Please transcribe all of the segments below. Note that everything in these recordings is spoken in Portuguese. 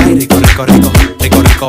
rico, rico, rico, rico, rico, rico,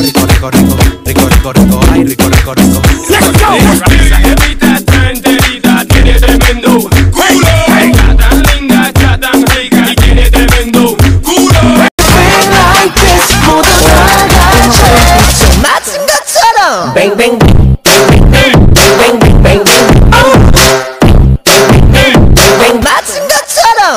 rico, rico, rico, rico, rico, ay, rico, rico, rico. Let's go. Esa jevita está enterita, tiene tremendo culo. Está tan linda, está tan rica y tiene tremendo culo. 맞은 것처럼 뱅뱅 뱅뱅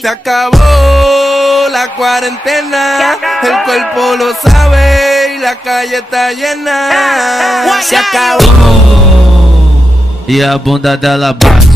Se acabó la cuarentena, el cuerpo lo sabe y la calle está llena. Se acabó. E a bunda dela bate,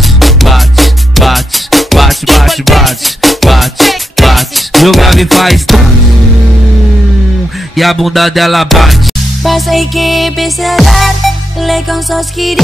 bate, bate, bate, bate, bate, bate, bate. E o grave faz tum. E a bunda dela bate. Pasa y que dar Le con so skiri,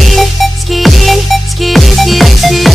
skiri, skiri, skiri, skiri